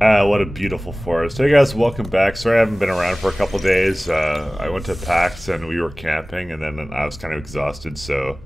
Ah, what a beautiful forest. Hey guys, welcome back. Sorry I haven't been around for a couple days. Uh, I went to PAX and we were camping and then I was kind of exhausted, so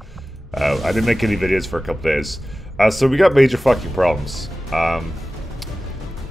uh, I didn't make any videos for a couple days. Uh, so we got major fucking problems. Um,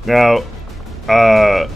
now, uh,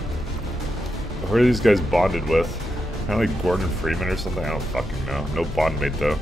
who are these guys bonded with? Kind of like Gordon Freeman or something? I don't fucking know. No bondmate though.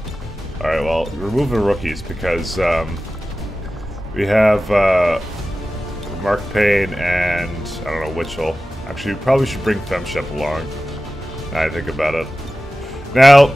Alright, well, remove the rookies because um, we have... Uh, Mark Payne and, I don't know, Witchell. Actually, we probably should bring Femshep along. I think about it. Now,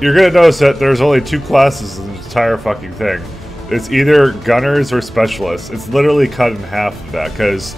you're to notice that there's only two classes in the entire fucking thing. It's either gunners or specialists. It's literally cut in half of that, because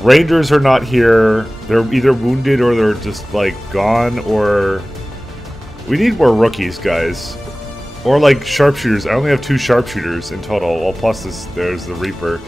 rangers are not here. They're either wounded or they're just, like, gone, or... We need more rookies, guys. Or, like, sharpshooters. I only have two sharpshooters in total. Well, plus this, there's the Reaper.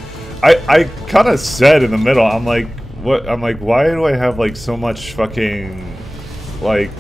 I, I kind of said in the middle, I'm like, what? I'm like, why do I have like so much fucking, like,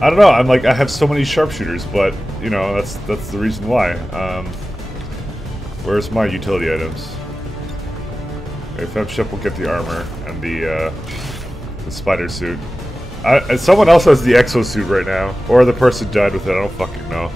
I don't know. I'm like, I have so many sharpshooters, but you know, that's that's the reason why. Um, where's my utility items? Okay, Femshep will get the armor and the uh, the spider suit. I, someone else has the exosuit right now, or the person died with it. I don't fucking know.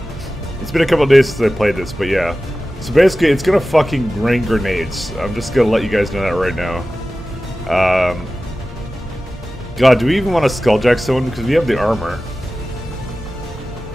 It's been a couple days since I played this, but yeah. So basically, it's gonna fucking rain grenades. I'm just gonna let you guys know that right now. Um, God, do we even want to skulljack someone? Because we have the armor.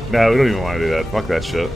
No, we don't even want to do that. Fuck that shit.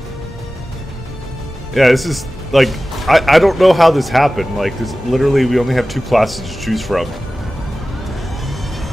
Yeah, this is, like, I, I don't know how this happened. Like, this literally, we only have two classes to choose from.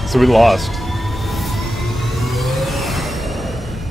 So we lost.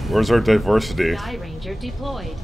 Where's our diversity? Skyranger deployed.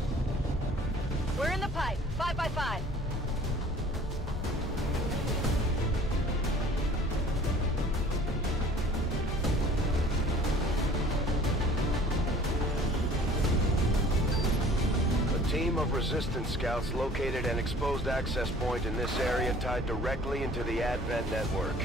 Team of resistance scouts located an exposed access point in this area tied directly into the Advent network.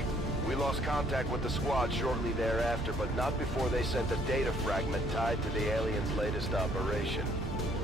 We lost contact with the squad shortly thereafter, but not before they sent a data fragment tied to the aliens' latest operation.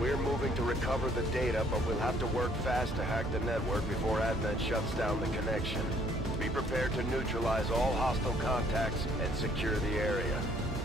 We're moving to recover the data, but we'll have to work fast to hack the network before Advent shuts down the connection. Be prepared to neutralize all hostile contacts and secure the area.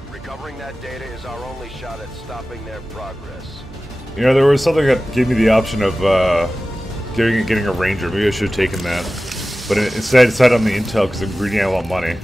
Recovering that data is our only shot at stopping their progress. You know, there was something that gave me the option of uh, getting getting a ranger. Maybe I should have taken that. But instead, I decided on the intel because I'm greedy. I want money.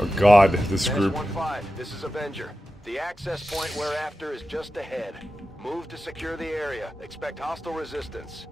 Oh God, this group. One This is Avenger. The access point we're after is just ahead. Move to secure the area. Expect hostile resistance.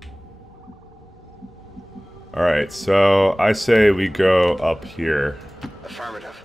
Alright, so I say we go up here. Affirmative.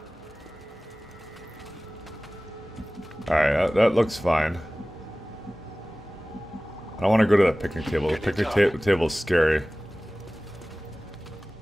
Alright, that, that, looks fine. I don't want to go to that picnic table. The picnic ta table is scary.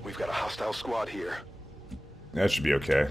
We've got a hostile squad here. That should be okay.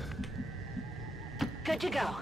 Good to go.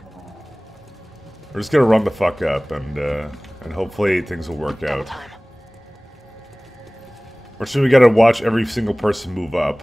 We're just gonna run the fuck up and uh, and hopefully things will work out. Fortunately, we gotta watch every single person move up.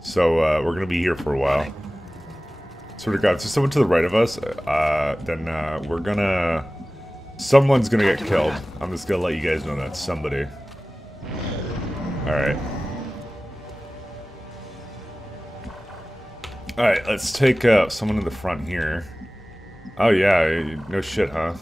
So uh, we're gonna be here for a while. Sort of God, so someone to the right of us, uh, then uh, we're gonna... Someone's gonna get killed. I'm just gonna let you guys know that. Somebody. Alright. Alright, let's take uh, someone in the front here. Oh yeah, no shit, huh?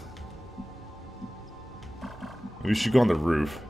We should go on the roof.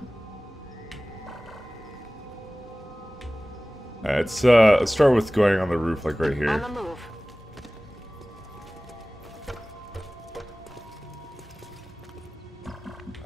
Right, let's uh, let's start with going on the roof, like right here.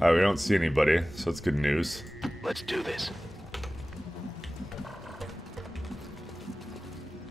On the move. Uh, we don't see anybody, so it's good news. Let's do this.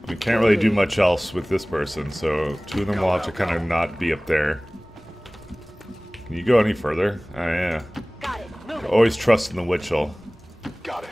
We can't really do much else with this person, so two of them will have to kind of not be up there. Can you go any further? Oh, yeah. Got it. Move Always trust in the Witchell. Got it.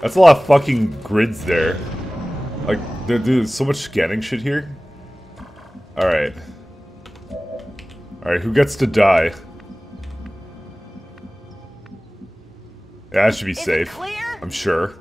That's a lot of fucking grids there. Like, there's so much scanning shit here. Alright. Alright, who gets to die? Yeah, that should be Is safe. I'm sure.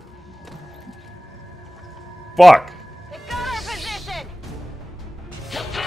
Fuck! They've got our position.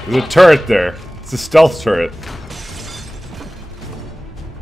There's a turret there. It's a stealth turret.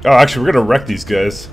Oh, actually, we're gonna wreck these guys.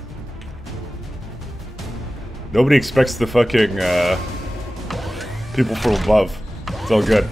Nobody expects the fucking, uh, people from above. It's all good.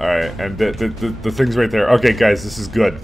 Alright, and the, the, the, the thing's right there. Okay, guys, this is good.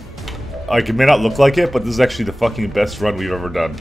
Like, it may not look like it, but this is actually the fucking best run we've ever done.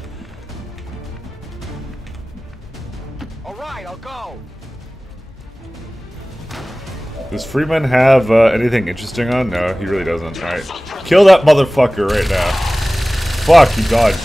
All right, I'll go. Does Freeman have uh, anything interesting on? No, he really doesn't. Alright. Kill that motherfucker right now. Fuck, he dodged.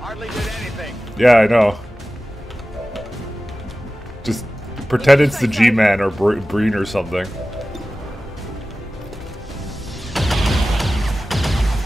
Hardly did anything. Yeah, I know. Just pretend it's the G-Man or Bre Breen or something.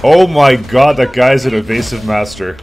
Oh my god, that guy's an evasive master.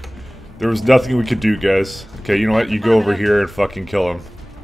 There was nothing we could do, guys. Okay, you know what? You go over here and fucking kill him.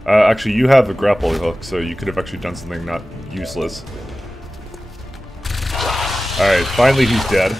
Uh, actually, you have a grapple hook, so you could have actually done something not useless. Alright, finally he's dead.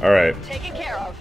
Alright. Taken care of.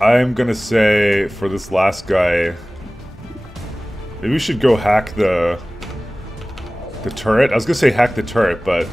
I'm gonna say for this last guy, maybe we should go hack the the turret. I was gonna say hack the turret, but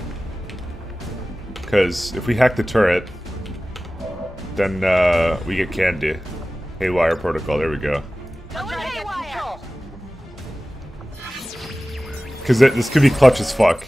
because if we hack the turret, then uh, we get candy. Haywire protocol. There we go. Because this could be clutch as fuck.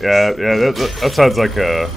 Yeah, yeah, that, that, that sounds like a.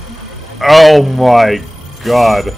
Oh my god.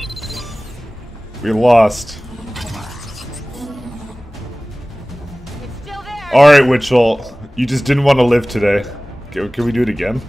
We lost. It's still there. Alright, Witchell. You just didn't want to live today. Can, can we do it again?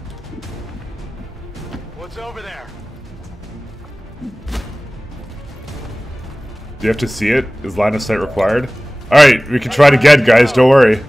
Do you have to see it? Is line of sight required? Alright, we can try it again, guys. Don't worry.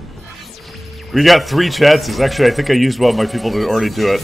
We got three chances. Actually, I think I used one of my people to already do it.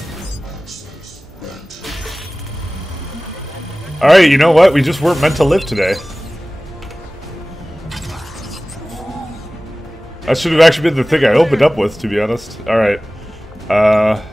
Alright, you know what? We just weren't meant to live today. That should have actually been the thing I opened up with, to be honest. Alright. Uh...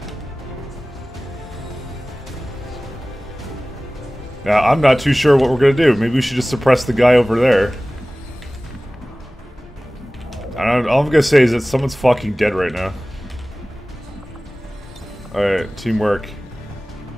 Now, I'm not too sure what we're gonna do. Maybe we should just suppress the guy over there. All I'm gonna say is that someone's fucking dead right now. Alright, teamwork.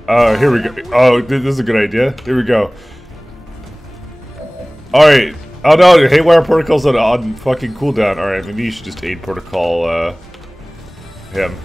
Oh, here we go. Oh, this is a good idea. Here we go. Alright. Oh no, Haywire Protocol's on, on fucking cooldown. Alright, maybe you should just aid protocol, uh, him.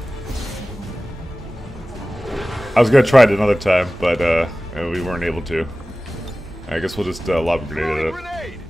I was gonna try it another time, but, uh, we weren't able to. I guess we'll just, uh, lob a grenade at it.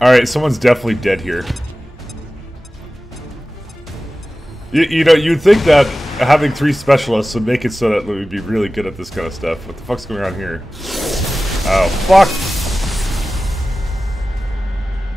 Alright, someone's definitely dead here. You, you know, you'd think that having three specialists would make it so that we'd be really good at this kind of stuff. What the fuck's going on here? Oh, fuck!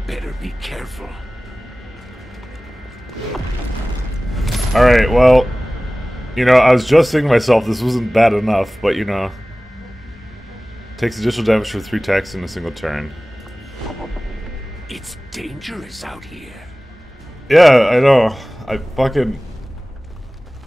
Better be careful. Alright, well, you know, I was just thinking to myself this wasn't bad enough, but you know. Takes additional damage for three attacks in a single turn. It's dangerous out here. Yeah, I know. I fucking...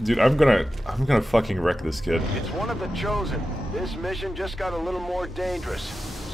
Dude, I'm gonna... I'm gonna fucking wreck this kid. It's one of the chosen. This mission just got a little more dangerous.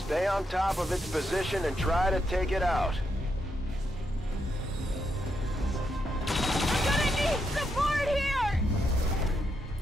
Stay on top of its position and try to take it out.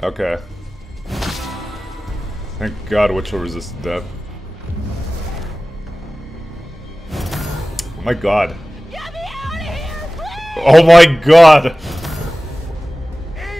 Okay. Thank God Witchell resisted that. Oh my god. Get me out of here. Oh my god!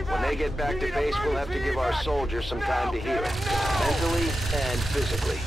When they get back to base, we'll have to give our soldiers some time to heal. Mentally and physically.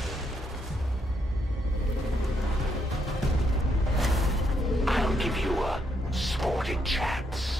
I'll give you a sporting chance.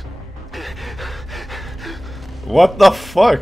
What the fuck?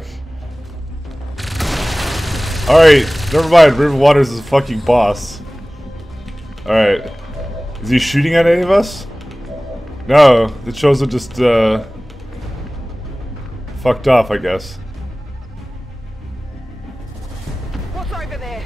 Alright, never mind. River Waters is a fucking boss. Alright. Is he shooting at any of us? No, the Chosen just, uh... Fucked off, I guess. What's over there?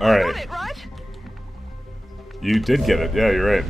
Alright. Right? You did get it. Yeah, you're right.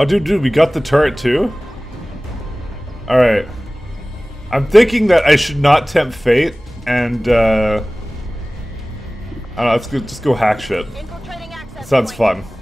Oh, dude, dude, we got the turret too? Alright. I'm thinking that I should not tempt fate and, uh... I don't know, let's go, just go hack shit. Sounds point. fun.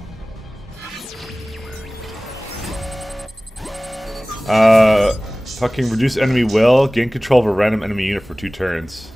Uh, fucking reduce enemy will. Gain control of a random enemy unit for two turns.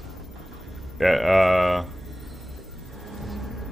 Yeah, uh...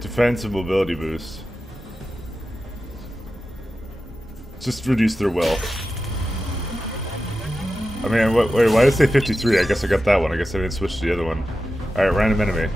Defense and mobility boost. Just reduce their will. I mean, wait, wait, why did it say 53? I guess I got that one. I guess I didn't switch to the other one. Alright, random enemy.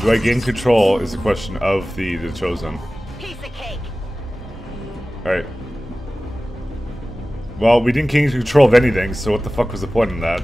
Do I gain control is the question of the, the chosen. Piece of cake. Alright. Well, we didn't gain control of anything, so what the fuck was the point in that?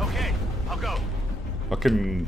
Okay, I'll go. Fucking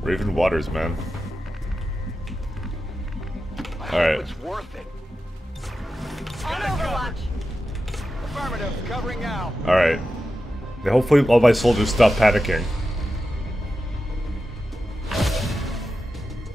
Raven Waters, man. I All right. it's worth it. On Overwatch. Affirmative, covering now. Alright. Now hopefully all my soldiers stop panicking.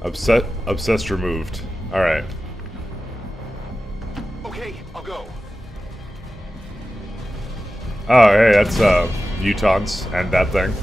Upset obsessed removed. Alright. Okay, I'll go. Oh hey, that's uh mutons and that thing.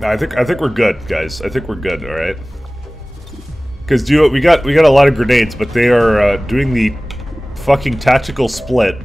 No, I think I think we're good, guys. I think we're good, alright? Because do we got we got a lot of grenades, but they are uh, doing the fucking tactical split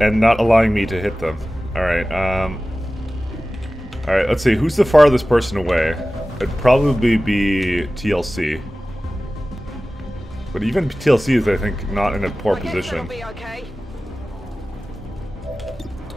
and not allowing me to hit them. Alright, um Alright, let's see, who's the farthest person away? It'd probably be TLC. But even TLC is, I think, not in a poor position. okay.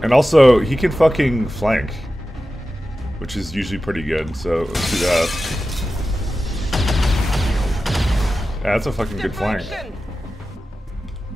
And also, he can fucking flank. Which is usually pretty good, so let's do that. Yeah, that's a fucking good flank.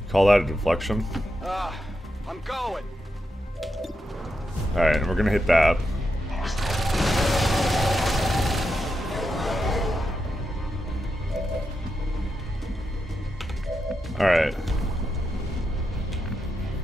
Call that a deflection. Ah, I'm going. Alright, and we're gonna hit that. Alright.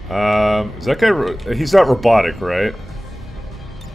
Um, is that guy... He's not robotic, right?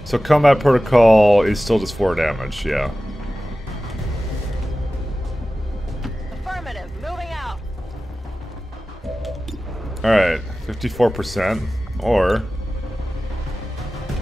So combat protocol is still just 4 damage, yeah. Alright, 54%. Or...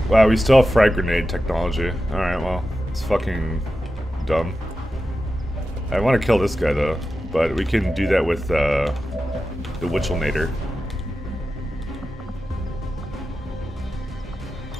Wow, we still have frag grenade technology. Alright, well, it's fucking dumb. I want to kill this guy, though. But we can do that with, uh, the Witchelnator.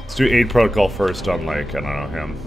Let's do aid protocol first on, like, I don't know, him.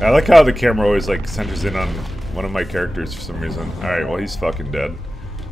I like how the camera always like centers in on one of my characters for some reason. Alright, well he's fucking dead.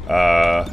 Uh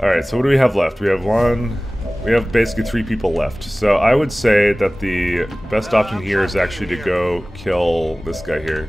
Alright, so what do we have left? We have one we have basically three people left. So I would say that the best option here is actually to go kill this guy here.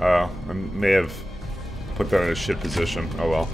Uh, I may have put that in a shit position. Oh well.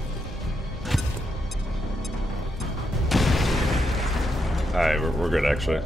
Alright, we're, we're good actually.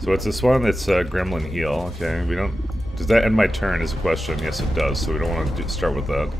So what's this one? It's uh, Gremlin Heal. Okay, we don't... Does that end my turn is a question? Yes, it does, so we don't want to do, start with that.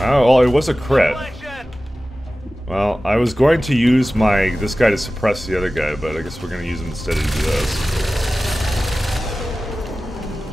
Oh, well, it was a crit. Well, I was going to use my this guy to suppress the other guy, but I guess we're going to use him instead to do this.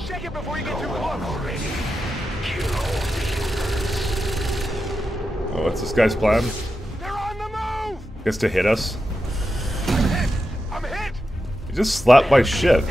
Shake it before you get too close. Oh, what's this guy's plan? They're on the move! Gets to hit us. I'm hit! You just slapped my shit.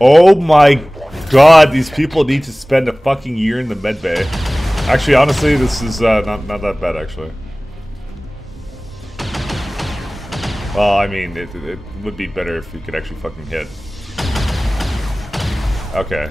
Oh my god, these people need to spend a fucking year in the med bay. Actually, honestly, this is uh, not not that bad, actually. Well, I mean, it, it would be better if we could actually fucking hit. Okay.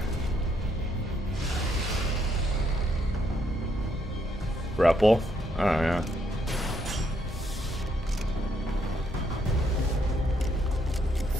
Grapple? Oh, yeah.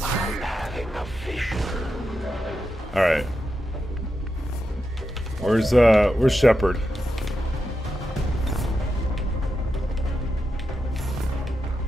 I'm having a vision. Alright. Where's, uh, where's Shepard?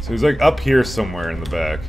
So he's like up here somewhere in the back.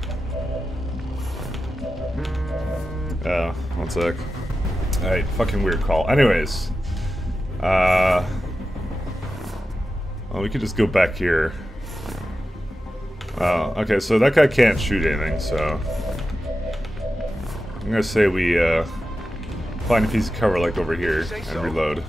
Oh, one sec. Alright, fucking weird call. Anyways. Uh... Well, we could just go back here. Oh, okay, so that guy can't shoot anything, so... I'm gonna say we, uh... find a piece of cover like over here and so. reload.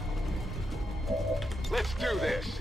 Let's do this.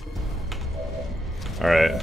Alright.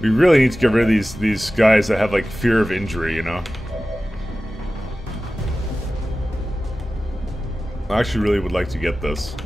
We really need to get rid of these these guys that have like fear of injury, you know? I actually really would like to get this.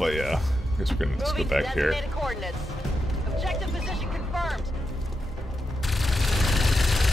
But yeah, I guess we're gonna just go back here. Objective position confirmed.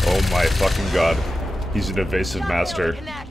Oh my fucking god. He's an evasive master. connect.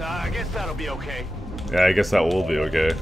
Uh, I guess that'll be okay. Yeah, I guess that will be okay.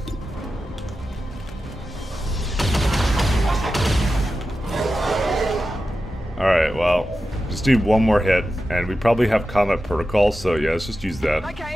Alright, well, just need one more hit, and we probably have combat protocol, so yeah, let's just use that. Okay, I'll go.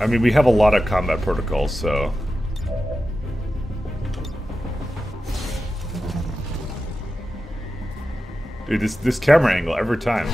I mean, we have a lot of combat protocols, so... Dude, this, this camera angle, every time.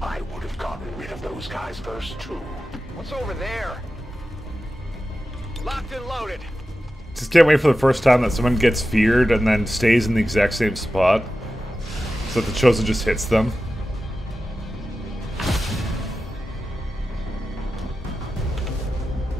I would have gotten rid of those guys first, too. What's over there? Locked and loaded. Just can't wait for the first time that someone gets feared and then stays in the exact same spot. So that the chosen just hits them.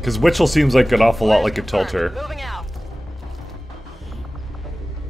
Because Witchell seems like an awful lot like a Tilter.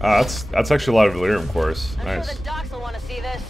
Ah, that's that's actually a lot of Delirium cores. I'm Nice. sure the docs will want to see this.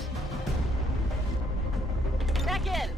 Back in.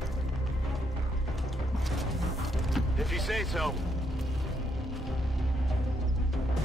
If you say so.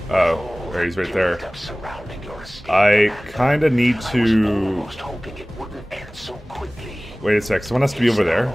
Oh, there he's right there. ended up surrounding your estate, I kinda need to... almost hoping it wouldn't end so quickly. Wait a sec, someone has to be over there.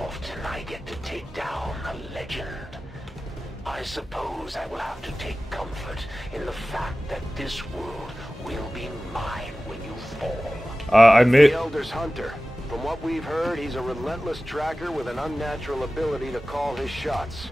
Suppose I will have to take comfort in the fact that this world will be mine when you fall. Uh, I The may... Elder's Hunter. From what we've heard, he's a relentless tracker with an unnatural ability to call his shots.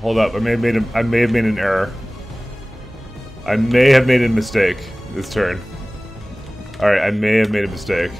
Hold up, I may have made a, I may have made an error. I may have made a mistake this turn. Alright, I may have made a mistake.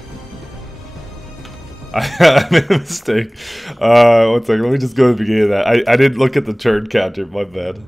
I, made a mistake. Uh, one second, let me just go to the beginning of that. I, I didn't look at the turn counter, my bad.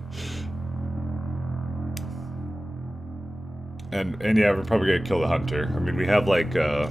And, and yeah, we're probably gonna kill the hunter. I mean, we have like, uh...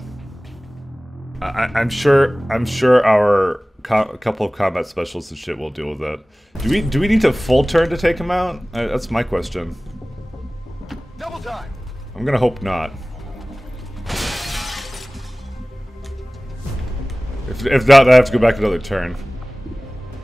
I, I'm sure, I'm sure our a couple of combat specialists and shit will deal with that. Do we, do we need to full turn to take him out? Uh, that's my question. Double time. I'm gonna hope not. If, if not, I have to go back another turn.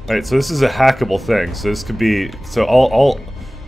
Alright, so this is a hackable thing, so this could be... So all, all,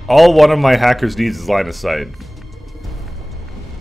all one of my hackers needs is line of sight.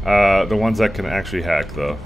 Uh, the ones that can actually hack, though.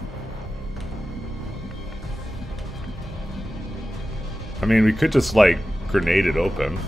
I mean, we could just, like, grenade it open.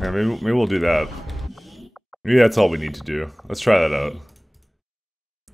Yeah, maybe, maybe we'll do that. Maybe that's all we need to do. Let's try that out.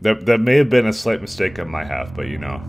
That, that may have been a slight mistake on my half, but you know.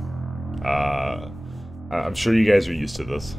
Uh, I'm sure you guys are used to this.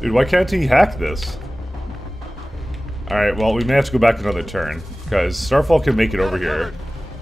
Dude, why can't he hack this? Alright, well, we may have to go back another turn. Because Starfall can make it over here.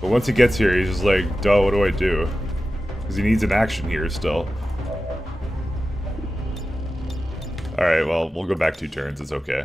But once he gets here, he's just like, duh, what do I do? Because he needs an action here still. Alright, well, we'll go back two turns. It's okay.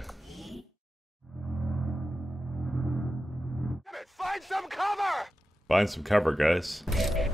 Find some cover, guys. Yeah,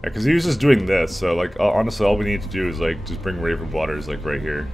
because he was just doing this, so, like, uh, honestly, all we need to do is, like, just bring Raven Waters, like, right here.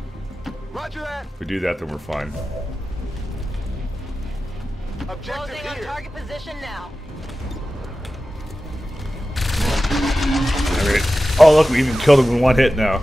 Roger that. If we do that, then we're fine. Objective Closing on target position now. I mean, oh, look, we even killed him in one hit now.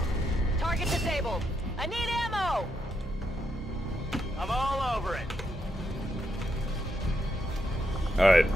Alright.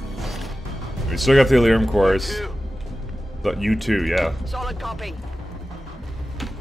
We still got the Elerium cores. But you too, yeah. Solid copy.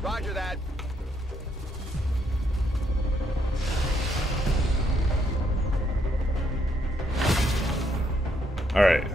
Roger that. Alright.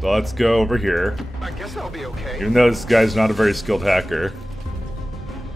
So let's go over here. I guess that'll be okay. Even though this guy's not a very skilled hacker.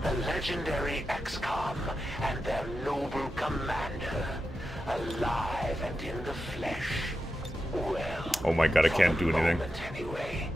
The legendary XCOM and their noble commander, alive and in the flesh. Well, Oh my god, I can't do anything. moment Anyway,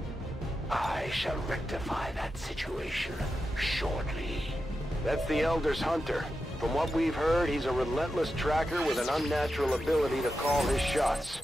I shall rectify that situation shortly. That's the Elder's Hunter. From what we've heard, he's a relentless tracker with an unnatural ability to call his shots.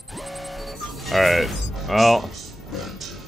Alright. Well,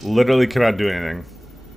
literally cannot do anything.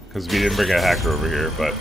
Because we didn't bring a hacker over here, but...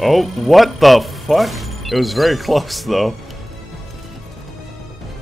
Oh, what the fuck? It was very close, though.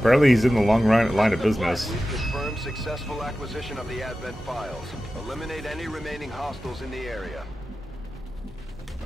Apparently he's in the long run, line of business. We've successful acquisition of the Advent files. Eliminate any remaining hostiles in the area.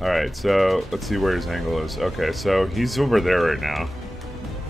Alright, so let's see where his angle is. Okay, so he's over there right now.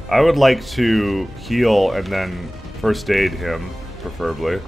I would like to heal and then first aid him, preferably.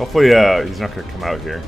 Hopefully uh, he's not going to come out here.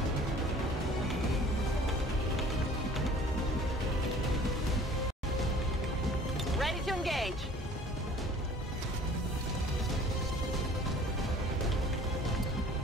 Ready to engage.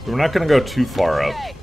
So we're not going to go too far up. Okay.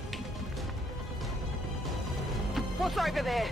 What's over there?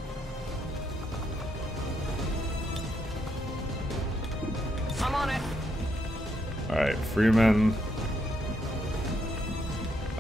I'm on it. Alright, Freeman.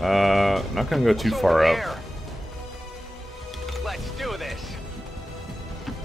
Uh, not gonna go too far up. Let's do this!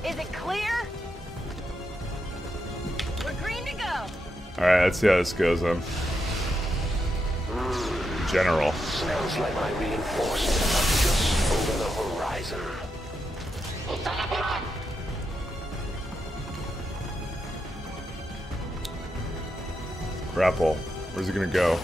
Is it clear? We're green to go. Alright, let's see how this goes then. General. Smells like my reinforcements are just over the horizon. Grapple. Where's he gonna go?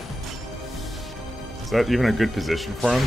Is that even a good position for him?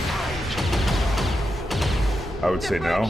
I would say no.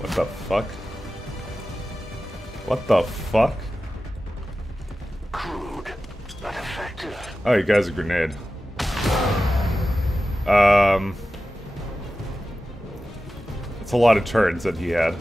What the fuck? What the fuck? Crude, but effective. Oh, he guys a grenade. Um... It's a lot of turns that he had.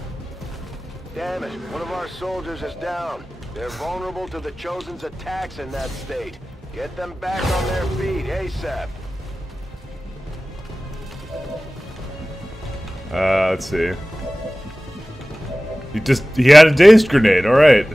Damn it, one of our soldiers is down. They're vulnerable to the Chosen's attacks in that state. Get them back on their feet, ASAP. Uh, let's see. He just, he had a dazed grenade, alright.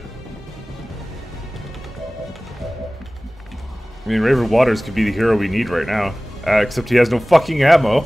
I mean, Raven Waters could be the hero we need right now. Uh, except he has no fucking ammo.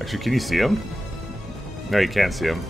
Actually, can you see him? No, you can't see him.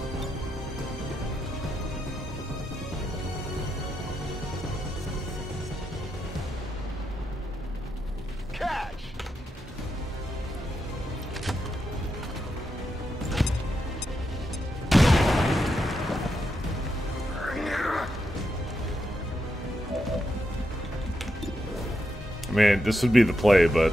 I mean, this would be the play, but...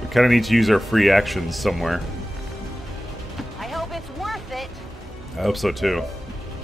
We kind of need to use our free actions somewhere. I hope it's worth it. I hope so too.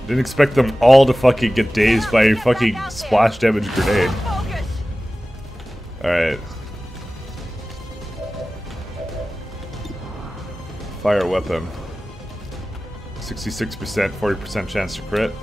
Didn't expect them all to fucking get dazed by a fucking splash damage grenade. Alright. Fire weapon. 66%, 40% chance to crit.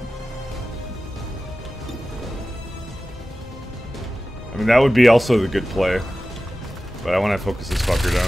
I mean, that would be also the good play. But I want to focus this fucker down.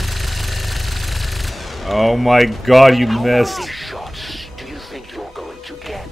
Oh my god, you How missed. many shots do you think you're going to get?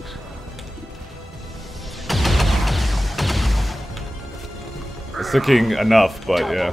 I was thinking enough, but yeah.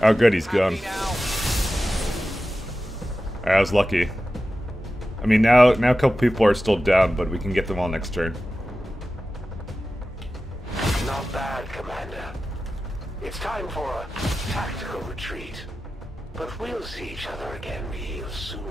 Oh good, he's gone. I was lucky. I mean, now now a couple people are still down, but we can get them all next turn. Not bad, Commander. It's time for a tactical retreat. But we'll see each other again real soon.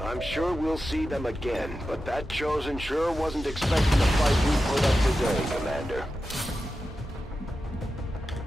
I'm sure we'll see them again, but that Chosen sure wasn't expecting the fight we put up today, Commander.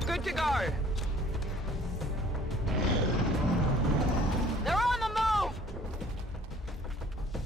Good to go.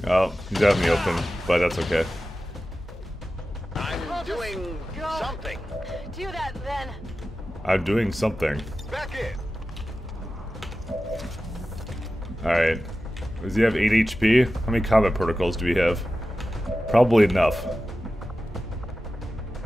Oh, he's out in the open, but that's okay. I'm oh, doing something. Do that then. I'm doing something. Back in. Alright. Does he have 8 HP? How many combat protocols do we have? Probably enough.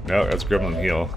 No, that's Gremlin heal.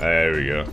Ah, there we go.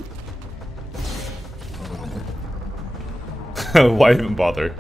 Why even bother?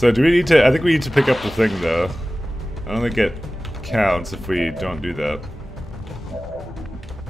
So do we need to... I think we need to pick up the thing, though. I don't think it counts if we don't do that.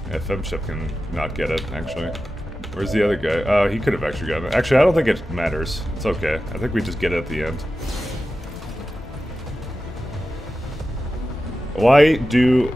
Femshep can not get it, actually. Where's the other guy? Oh, he could have actually gotten it. Actually, I don't think it matters. It's okay. I think we just get it at the end. Why do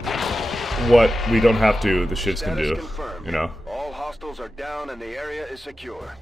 what we don't have to, the shits can do? You know? All hostiles are down and the area is secure.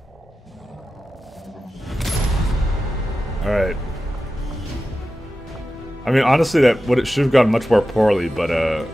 Alright. I mean, honestly, that would it should have gone much more poorly, but uh,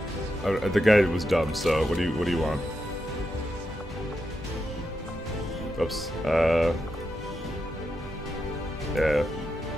uh, the guy was dumb. So what do you what do you want? Oops. Uh. Yeah.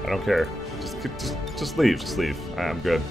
I don't care. Just just just leave. Just leave. I'm good.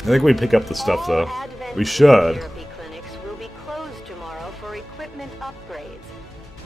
I think we pick up the stuff though. We should. Therapy clinics will be closed tomorrow for equipment.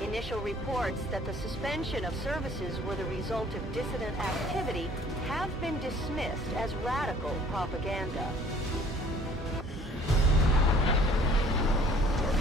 Initial reports that the suspension of services were the result of dissident activity have been dismissed as radical propaganda.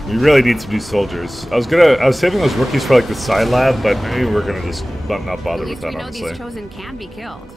We really need some new soldiers. I was gonna, I was saving those rookies for like the side lab, but maybe we're gonna just not, not bother At with least that, we know honestly. these chosen can be killed.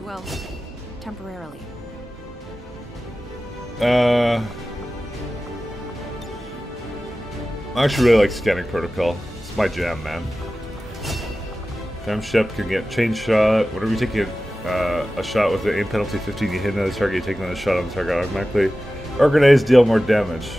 Well, temporarily. Uh, I actually really like scanning protocol. My jam, man. Femshep can get chain shot. Whenever you take a, uh, a shot with the aim penalty 15, you hit another target, you take another shot on the target automatically. Or grenades deal more damage.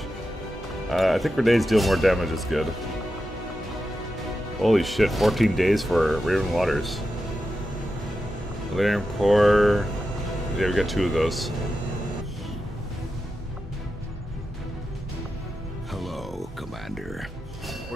Uh, I think grenades deal more damage is good. Holy shit, 14 days for Raven Waters. Valerium Core. Yeah, we got two of those.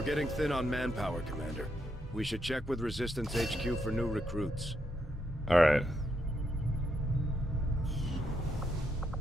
Getting thin on manpower, Commander. We should check with Resistance HQ for new recruits. Alright.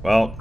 Well.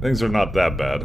Things are not that bad.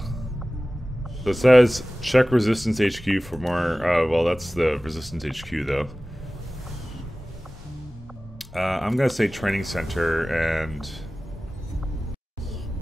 So it says, check Resistance HQ for more... Oh, well, that's the Resistance HQ, though. Uh, I'm gonna say Training Center and...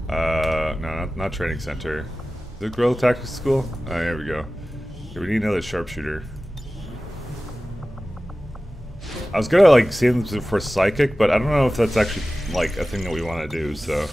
Uh, no, not, not Training Center. It Guerrilla Tactics School? Oh, here we go. Okay, we need another sharpshooter. I was gonna like save them for psychic, but I don't know if that's actually like a thing that we want to do. So,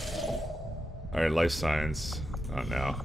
all right, life science. Oh no.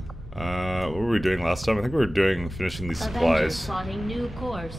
Uh, what were we doing last time? I think we were doing finishing these Avengers supplies. plotting new course.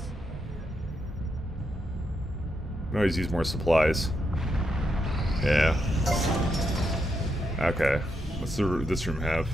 We can always use more supplies. Yeah. Okay. What's the, this room have?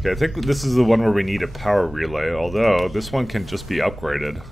Okay, I think this is the one where we need a power relay, although this one can just be upgraded.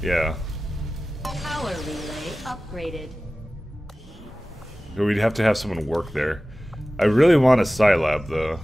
Yeah. Power relay upgraded. We'd have to have someone work there. I really want a Psi Lab, though.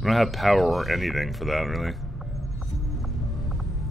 I don't have power or anything for that, really.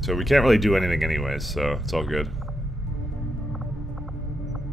So we can't really do anything anyways, so it's all good.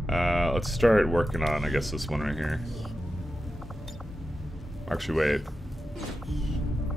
Uh, let's start working on, I guess, this one right here. Actually, wait.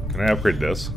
Can I upgrade this?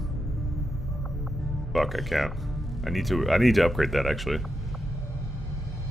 Fuck, I can't. I need to. I need to upgrade that actually.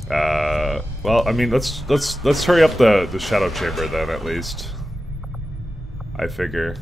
Uh, well, I mean, let's let's let's hurry up the the shadow chamber then at least. I figure.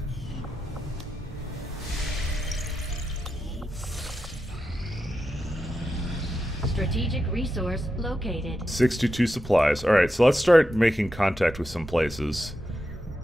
Strategic resource located. 62 supplies. All right, so let's start making contact with some places,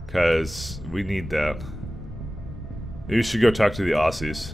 cause we need that. Maybe we should go talk to the Aussies.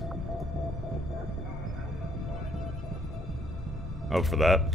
Oh, for that.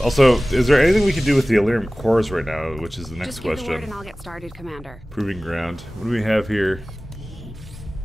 Also, is there anything we can do with the Elerium cores right now, which is the next Just give the word question. and I'll get started, Commander. Proving ground. What do we have here?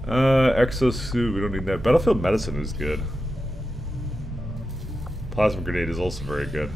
Uh, exosuit. We don't need that. Battlefield medicine is good. Plasma grenade is also very good.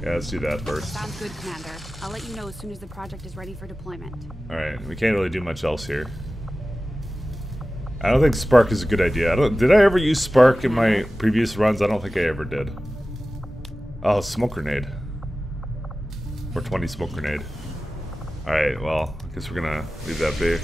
Yeah, let's do that first. Sounds good, Commander. I'll let you know as soon as the project is ready for deployment. Alright, we can't really do much else here. I don't think Spark is a good idea. I don't. Did I ever use Spark in my mm-hmm. previous runs? I don't think I ever did. Oh, smoke grenade. Or 20 smoke grenade. Alright, well, I guess we're gonna leave that be.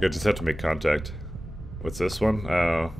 Yeah, just have to make contact. What's this one? Oh,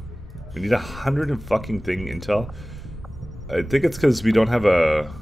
We need a hundred and fucking thing intel. I think it's because we don't have a.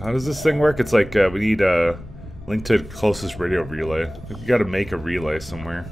How does this thing work? It's like uh, we need a link to closest radio relay. We got to make a relay somewhere.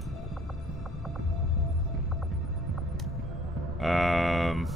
Um,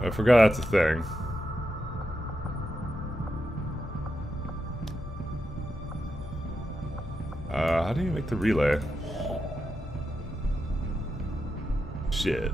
I forgot that's a thing. Uh, how do you make the relay? Shit.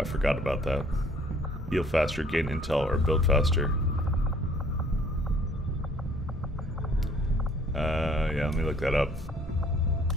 I forgot about that. Heal faster, gain intel, or build faster. Uh, yeah, let me look that up.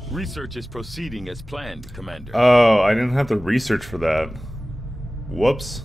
Research is proceeding as planned, Commander. Oh, I didn't have to research for that. Whoops.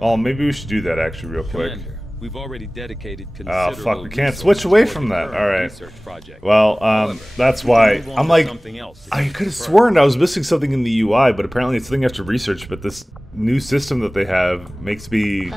Oh, maybe we should do that actually real quick. Commander, we've already dedicated Oh, considerable fuck, we can't switch away from that. Alright. project. Well, um, However, that's why I'm like, else I could have sworn I was missing something in the UI, but apparently it's something I have to research. But this new system that they have makes me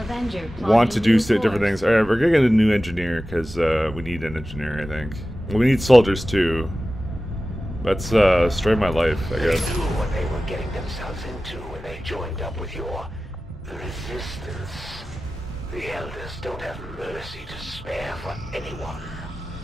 want to do different things. All right, we're gonna get a new engineer because uh, we need an engineer. I think we need soldiers too. That's uh, story of my life, I They guess. knew what they were getting themselves into when they joined up with your resistance. The Elders don't have mercy to spare for anyone.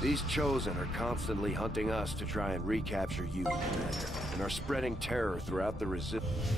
These Chosen are constantly hunting us to try and recapture you, Commander, and are spreading terror throughout the resistance.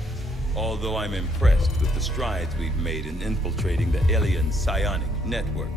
Although I'm impressed with the strides we've made in infiltrating the alien psionic network,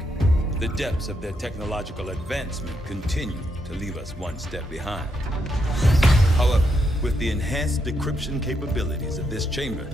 the depths of their technological advancement continue to leave us one step behind. However, with the enhanced decryption capabilities of this chamber,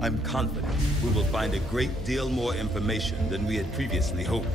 I'm confident we will find a great deal more information than we had previously hoped.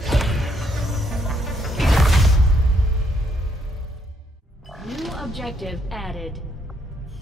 New objective added.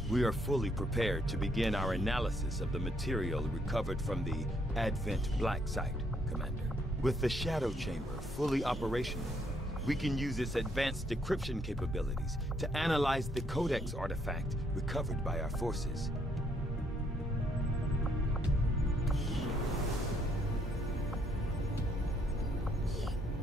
We are fully prepared to begin our analysis of the material recovered from the Advent Black Site, Commander. With the Shadow Chamber fully operational, we can use its advanced decryption capabilities to analyze the Codex artifact recovered by our forces.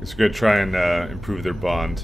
It's gonna try and uh, improve their bond.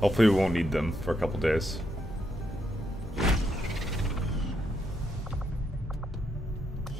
Hopefully, we won't need them for a couple days.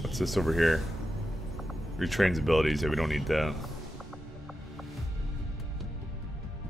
What's this over here? Retrains abilities. Yeah, we don't need that.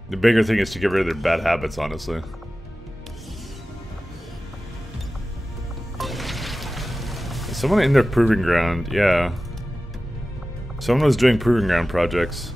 The bigger thing is to get rid of their bad habits, honestly. Is someone in their proving ground? Yeah. Someone was doing proving ground projects.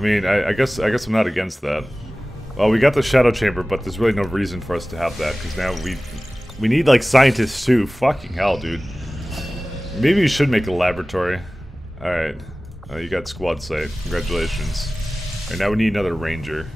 I mean, I, I guess I guess I'm not against that. Well, we got the shadow chamber, but there's really no reason for us to have that because now we we need like scientists too. Fucking hell, dude. Maybe you should make a laboratory. All right, uh, you got Squadsight. Congratulations. And now we need another ranger.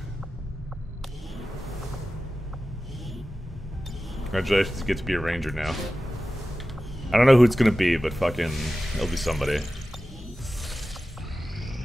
Congratulations, you get to be a ranger now. I don't know who it's gonna be, but fucking, it'll be somebody.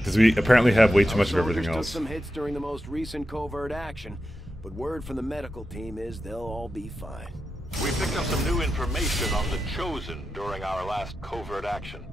Because we apparently have way too much of everything else. took some hits during the most recent covert action, but word from the medical team is they'll all be fine. We picked up some new information on the Chosen during our last covert action.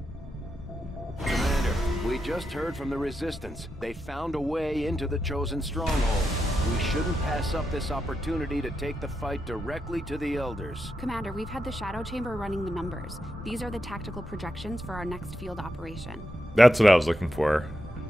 Commander, we just heard from the Resistance. They found a way into the Chosen stronghold. We shouldn't pass up this opportunity to take the fight directly to the Elders. Commander, we've had the Shadow Chamber running the numbers. These are the tactical projections for our next field operation. That's what I was looking for.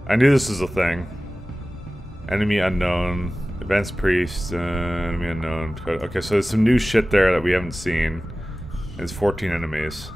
I knew this was a thing. Enemy unknown. Advent priest. Uh, enemy unknown. Okay, so there's some new shit there that we haven't seen. There's 14 enemies.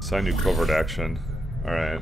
Sign new covert action. Alright.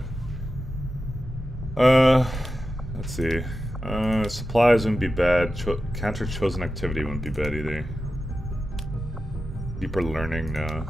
Uh, let's see. Uh, supplies wouldn't be bad. Cho counter chosen activity wouldn't be bad either. Deeper learning, no.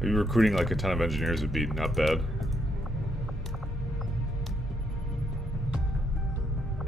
Maybe recruiting like a ton of engineers would be not bad.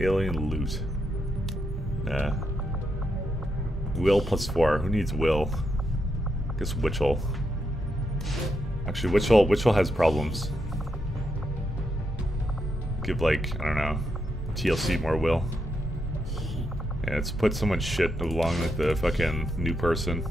Alien loot. Nah. Will plus four. Who needs will? I guess Witchell. Actually, Witchell, Witchell has problems. Give like, I don't know, TLC more will. Yeah, let's put someone's shit along with the fucking new person.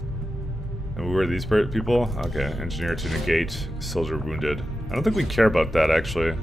And who are these people? Okay, engineer to negate, soldier wounded. I don't think we care about that actually.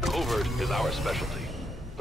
Covert is our specialty.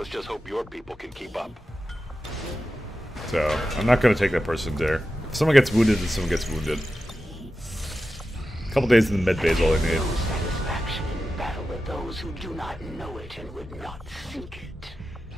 Let's just hope your people can keep up. So, I'm not gonna take that person there. If someone gets wounded, then someone gets wounded. A couple days in the med bay is all I need. No satisfaction in battle with those who do not know it and would not seek it.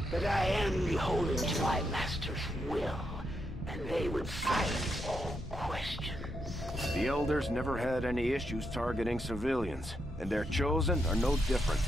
But I am beholden to my master's will, and they would silence all questions. The Elders never had any issues targeting civilians, and their Chosen are no different.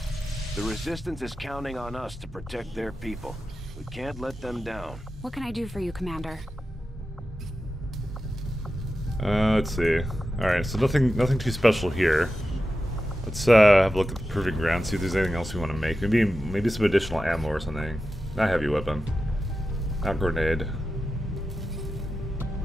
The Resistance is counting on us to protect their people. We can't let them down. What can I do for you, Commander? Uh, let's see. Alright, so nothing nothing too special here. Let's uh, have a look at the Proving Ground, see if there's anything else we want to make. Maybe maybe some additional ammo or something. Not heavy weapon. Not grenade.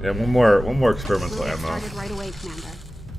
Yeah, one more one more experimental We'll ammo. right away, Commander.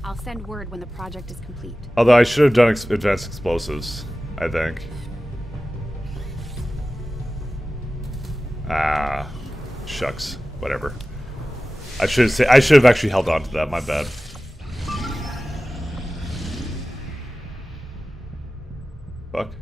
I'll send word when the project is complete. Although I should have done ex advanced explosives, I think. Ah, shucks. Whatever. I should say I should have actually held on to that. My bad. Fuck.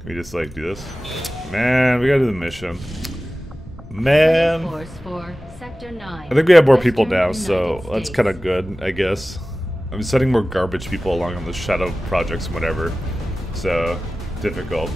Can we just like do this? Man, we gotta do the mission. Man. Force for Sector 9. I think we have more people now, so that's kind of good, I guess. I'm sending more garbage people along on the shadow projects and whatever. So, difficult.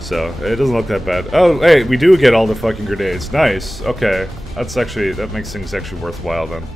So, it doesn't look that bad. Oh, hey, we do get all the fucking grenades. Nice. Okay. That's actually, that makes things actually worthwhile then.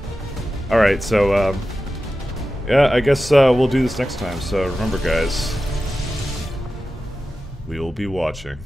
Alright, so, um, yeah, I guess uh, we'll do this next time. So, remember, guys, we will be watching.